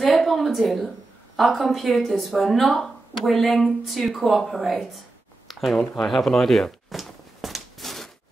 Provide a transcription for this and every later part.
Bombadil, our computers were not willing to cooperate. Hang on, I have an idea.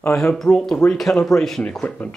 I have brought the recalibration equipment.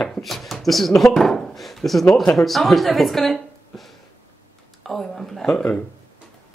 Ouch. This is not. This is not how it's I wonder if to it's gonna. Oh, it went black. Uh oh.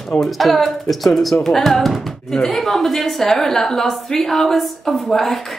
Oh, and it's Hello. turned, it's turned itself off. Hello. No. Today, Bombadil Sara lost three hours of work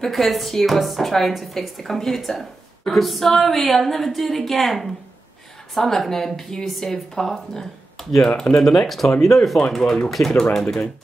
because she was trying to fix the computer. I'm Because- sorry, I'll never do it again. I sound like an abusive partner. Yeah, and then the next time, you know fine well, you'll kick it around again.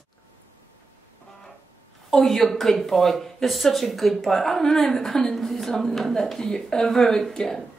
Oh, you're a good boy. You're such a good boy. I'm never gonna do something like that to you ever again.